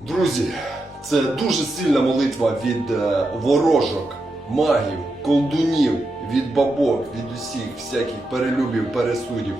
Друзі, це дуже сильна молитва від е, ворожок, магів, колдунів, від бабок, від усіх всяких перелюбів, пересудів.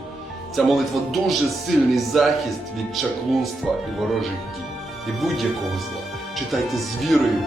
Ця молитва дуже сильний захист від чаклунства і ворожих дій, і будь-якого зла. Читайте з вірою,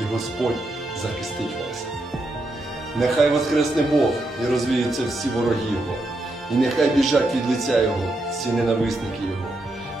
і Господь захистить вас. Нехай воскресне Бог і розвіються всі вороги Його, і нехай біжать від лиця Його всі ненависники Його.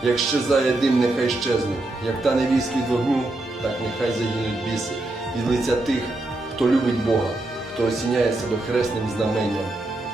Як щезає дим, нехай щезнуть, як та невість від вогню, так нехай загинуть біси від лиця тих, хто любить Бога, хто осіняє себе хресним знаменням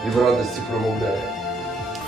і в радості промовляє.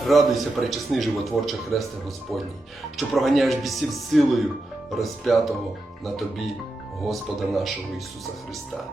Радуйся, пречесний животворче хресте Господній, що проганяєш бісів силою розп'ятого на тобі, Господа нашого Ісуса Христа,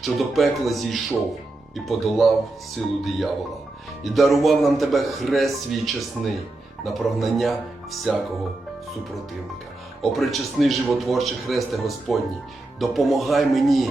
що до пекла зійшов і подолав силу диявола, і дарував нам тебе хрест свій чесний на прогнання всякого супротивника. О пречесний животворче хресте Господній, допомагай мені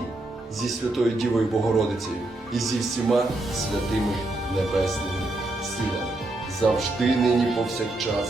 зі Святою Дівою Богородицею і зі всіма святими небесними силами завжди, нині, повсякчас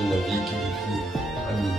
і на віки віків. Амінь.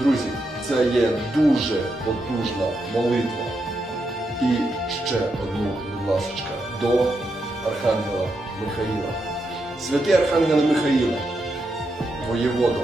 Друзі, це є дуже потужна молитва. І ще одну, ласка, до Архангела Михаїла. Святий Архангеле Михаїле, воєводо,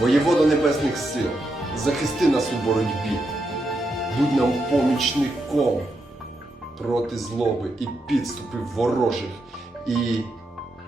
воєводо небесних сил, захисти нас у боротьбі, будь нам помічником проти злоби і підступів ворожих і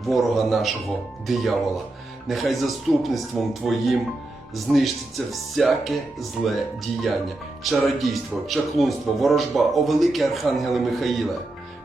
ворога нашого диявола. Нехай заступництвом Твоїм знищиться всяке зле діяння, чародійство, чаклунство, ворожба, о великий Архангеле Михаїле,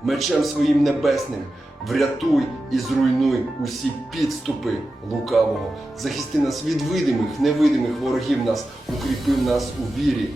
мечем своїм небесним. Врятуй і зруйнуй усі підступи лукавого, захисти нас від видимих, невидимих ворогів нас, укріпи нас у вірі,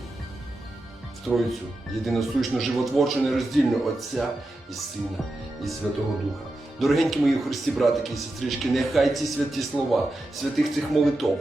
в Тройцю, єдиносущну, животворчу, нероздільну Отця і Сина, і Святого Духа. Дорогенькі мої Христі, братики і сестрички, нехай ці святі слова, святих цих молитов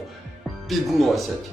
підносять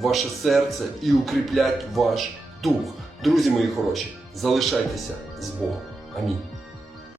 ваше серце і укріплять ваш дух. Друзі мої хороші, залишайтеся з Богом. Амінь.